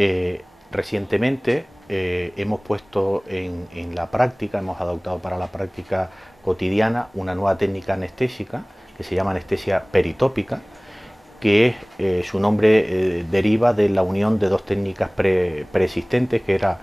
Eh, recientemente eh, hemos puesto en, la práctica, hemos adoptado para la práctica cotidiana una nueva técnica anestésica que se llama anestesia peritópica, que eh, su nombre deriva de la unión de dos técnicas preexistentes que era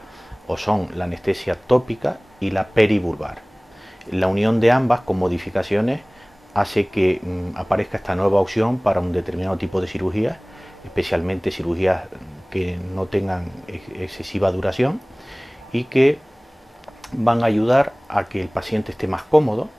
o son la anestesia tópica y la peribulbar. La unión de ambas con modificaciones hace que mm, aparezca esta nueva opción para un determinado tipo de cirugías, especialmente cirugías que no tengan excesiva duración y que van a ayudar a que el paciente esté más cómodo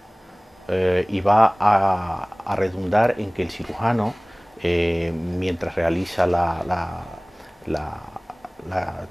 eh, y va a, redundar en que el cirujano, eh, mientras realiza la,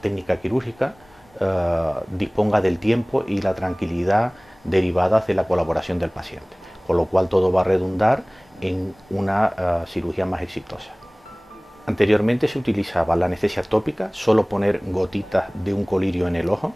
técnica quirúrgica, eh, disponga del tiempo y la tranquilidad derivadas de la colaboración del paciente, con lo cual todo va a redundar en una cirugía más exitosa. Anteriormente se utilizaba la anestesia tópica, solo poner gotitas de un colirio en el ojo,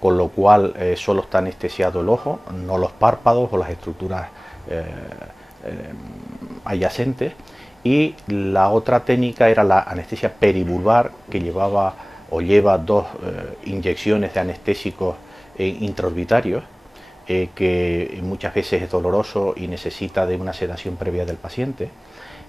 con lo cual eh, solo está anestesiado el ojo, no los párpados o las estructuras eh, adyacentes. Y la otra técnica era la anestesia peribulbar, que llevaba o lleva dos inyecciones de anestésicos intraorbitarios eh, que muchas veces es doloroso y necesita de una sedación previa del paciente.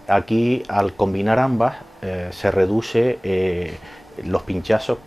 Aquí, al combinar ambas, eh, se reduce eh, los pinchazos,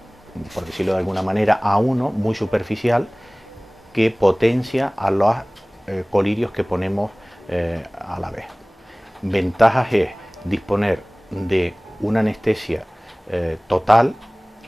por decirlo de alguna manera, a uno muy superficial que potencia a los colirios que ponemos a la vez. Ventajas es disponer de una anestesia total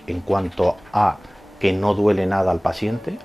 en cuanto a que no duele nada al paciente,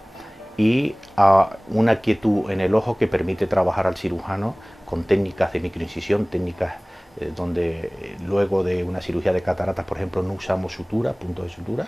y a una quietud en el ojo que permite trabajar al cirujano con técnicas de microincisión, técnicas eh, donde eh, luego de una cirugía de cataratas, por ejemplo, no usamos sutura, puntos de sutura,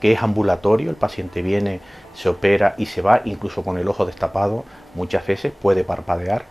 que es ambulatorio, el paciente viene, se opera y se va, incluso con el ojo destapado, muchas veces puede parpadear,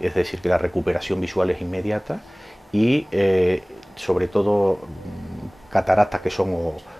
es decir, que la recuperación visual es inmediata y eh, sobre todo mm, cataratas que son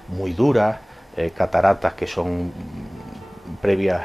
muy duras, cataratas que son previas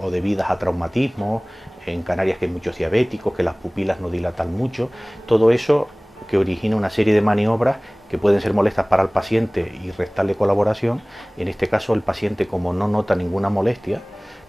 o debidas a traumatismo, en Canarias que hay muchos diabéticos, que las pupilas no dilatan mucho, todo eso que origina una serie de maniobras que pueden ser molestas para el paciente y restarle colaboración. En este caso el paciente como no nota ninguna molestia,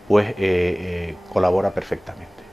pues eh, eh, colabora perfectamente.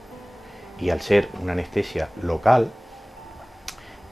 Y al ser una anestesia local,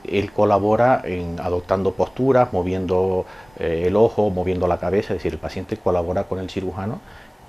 él colabora en adoptando posturas, moviendo eh, el ojo, moviendo la cabeza, es decir, el paciente colabora con el cirujano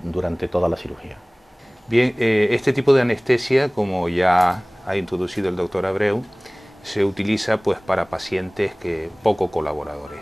durante toda la cirugía. Bien, eh, este tipo de anestesia, como ya ha introducido el doctor Abreu, se utiliza pues para pacientes que poco colaboradores.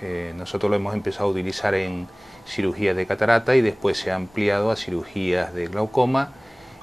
Eh, nosotros lo hemos empezado a utilizar en cirugías de catarata y después se ha ampliado a cirugías de glaucoma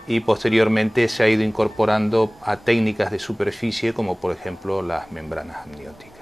y posteriormente se ha ido incorporando a técnicas de superficie como por ejemplo las membranas amnióticas.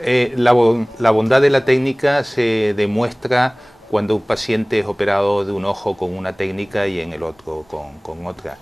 Eh, la, la bondad de la técnica se demuestra cuando un paciente es operado de un ojo con una técnica y en el otro con, otra.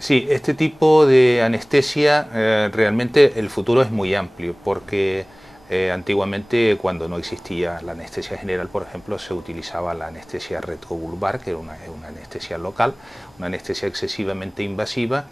Sí, este tipo de anestesia eh, realmente el futuro es muy amplio porque eh, antiguamente cuando no existía la anestesia general, por ejemplo, se utilizaba la anestesia retrobulbar, que era una, anestesia local, una anestesia excesivamente invasiva.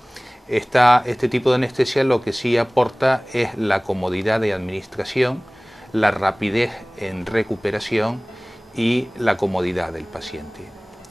este tipo de anestesia lo que sí aporta es la comodidad de administración, la rapidez en recuperación y la comodidad del paciente.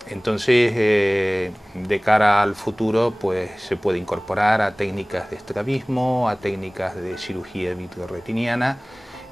Entonces, eh, de cara al futuro, pues se puede incorporar a técnicas de estrabismo, a técnicas de cirugía vitroretiniana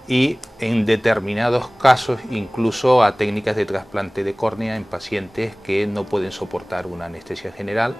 y en determinados casos incluso a técnicas de trasplante de córnea en pacientes que no pueden soportar una anestesia general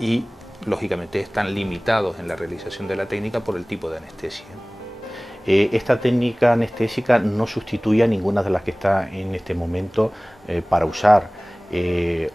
y lógicamente están limitados en la realización de la técnica por el tipo de anestesia. Eh, esta técnica anestésica no sustituye a ninguna de las que está en este momento eh, para usar. Eh,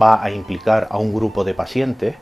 va a implicar a un grupo de pacientes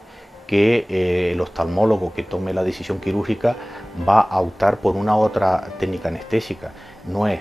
que el oftalmólogo que tome la decisión quirúrgica va a optar por una otra técnica anestésica. No es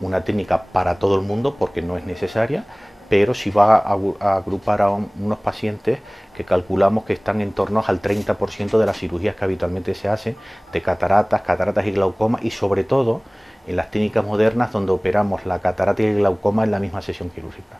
una técnica para todo el mundo porque no es necesaria, pero si va a, agrupar a unos pacientes que calculamos que están en torno al 30% de las cirugías que habitualmente se hacen, de cataratas, cataratas y glaucoma, y sobre todo en las técnicas modernas donde operamos la catarata y el glaucoma en la misma sesión quirúrgica.